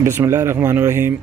बिसमीम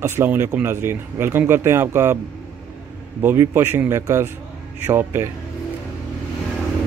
अल्लाम नाजरीन। वेलकम करते हैं आपका बॉबी पॉशिंग मेकर शॉप पे।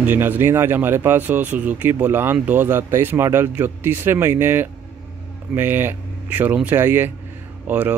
जी नाजरीन, आज हमारे पास सुजुकी बोलान 2023 मॉडल, जो तीसरे महीने में शोरूम से आई है और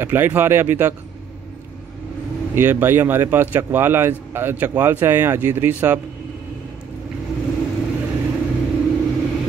अप्लाइड फार है अभी तक। ये भाई हमारे पास चकवाल आए, चकवाल से आए हैं, अजीत रीस साहब।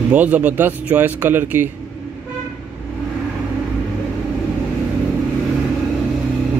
बहुत ज़बरदस्त चॉइस कलर की।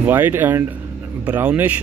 वाइट एंड ब्राउनिश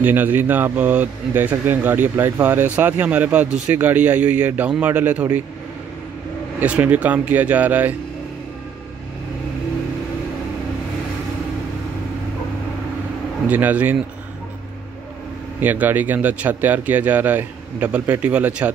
जी नजरीन, आप देख सकते हैं गाड़ी अप्लाइड फार है। साथ ही हमारे पास दूसरी गाड़ी आई हुई है डाउन मॉडल है थोड़ी। इसमें भी काम किया जा रहा है। जी नाजरीन, यह गाड़ी के अंदर छत तैयार किया जा रहा है डबल पेटी वाला छत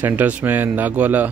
सेंटर्स में नाग वाला।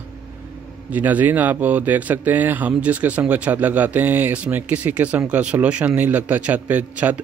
जी नाजरीन, आप देख सकते हैं, हम जिस किस्म का छत लगाते हैं, इसमें किसी किस्म का सोलूशन नहीं लगता। छत पे छत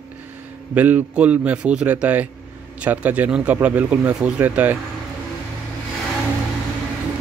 बिल्कुल महफूज रहता है। छत का जेनवन कपड़ा बिल्कुल महफूज रहता है।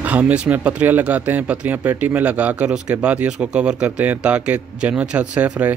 हम इसमें पत्रियाँ लगाते हैं, पत्रियाँ पेटी में लगा कर उसके बाद ये इसको कवर करते हैं ताकि जेनवन छत सेफ़ रहे।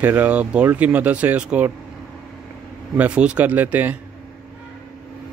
फिर बोल्ट की मदद से इसको महफूज कर लेते हैं।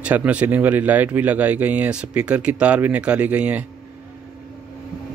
छत में सीलिंग वाली लाइट भी लगाई गई हैं स्पीकर की तार भी निकाली गई हैं।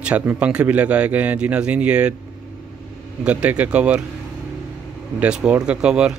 छत में पंखे भी लगाए गए हैं। जी नाजीन ये गत्ते के कवर, डैशबोर्ड का कवर,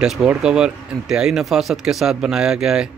डैशबोर्ड कवर इंतहाई नफासत के साथ बनाया गया है।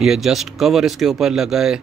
ये जस्ट कवर इसके ऊपर लगाए,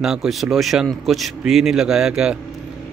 ना कोई सलोशन, कुछ भी नहीं लगाया गया।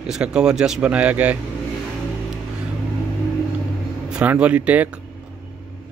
इसका कवर जस्ट बनाया गया है। फ्रंट वाली टैक,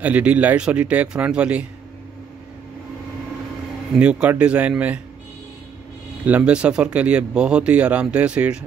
एलईडी लाइट्स वाली टैक फ्रंट वाली, न्यू कट डिज़ाइन में लंबे सफ़र के लिए बहुत ही आरामदेह सीट,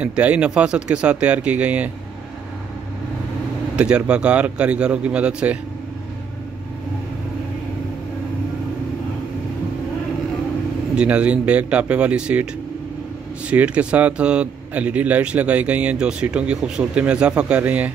इंतहाई नफासत के साथ तैयार की गई हैं। तजर्बाकार कारीगरों की मदद से। जी नाजरीन, बैग टापे वाली सीट। सीट के साथ एलईडी लाइट्स लगाई गई हैं, जो सीटों की खूबसूरती में इजाफा कर रही हैं।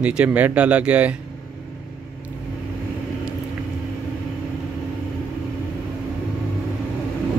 नीचे मैट डाला गया है।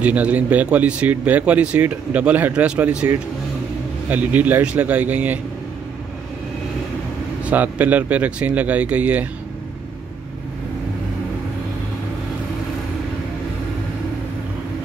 जी नाजरीन, बैक वाली सीट, बैक वाली सीट डबल हेडरेस्ट वाली सीट एलईडी लाइट्स लगाई गई हैं। सात पिलर पे रक्सीन लगाई गई है।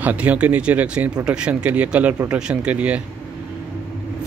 हाथियों के नीचे रक्सीन प्रोटेक्शन के लिए कलर प्रोटेक्शन के लिए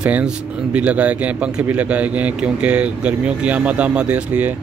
फैंस भी लगाए गए हैं, पंखे भी लगाए गए हैं, क्योंकि गर्मियों की आमद आमद है इसलिए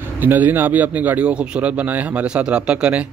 नजरीन, आप भी अपनी गाड़ी को खूबसूरत बनाएँ, हमारे साथ रबता करें।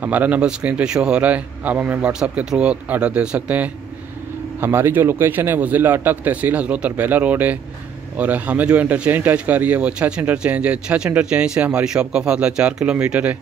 हमारा नंबर स्क्रीन पे शो हो रहा है। आप हमें व्हाट्सअप के थ्रू ऑर्डर दे सकते हैं। हमारी जो लोकेशन है, वो ज़िला अटक तहसील हज़रत तरबेला रोड है। और हमें जो इंटरचेंज टच कर रही है, वो छछ इंटरचेंज है। छछ इंटरचेंज से हमारी शॉप का फासला चार किलोमीटर है।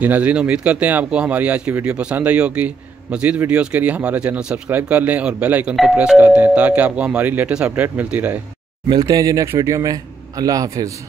जी नाजरीन, उम्मीद करते हैं आपको हमारी आज की वीडियो पसंद आई होगी। मज़ीद वीडियोज़ के लिए हमारा चैनल सब्सक्राइब कर लें और बेल आइकन को प्रेस कर दें ताकि आपको हमारी लेटेस्ट अपडेट मिलती रहे। मिलते हैं जी नेक्स्ट वीडियो में। अल्लाह हाफिज़।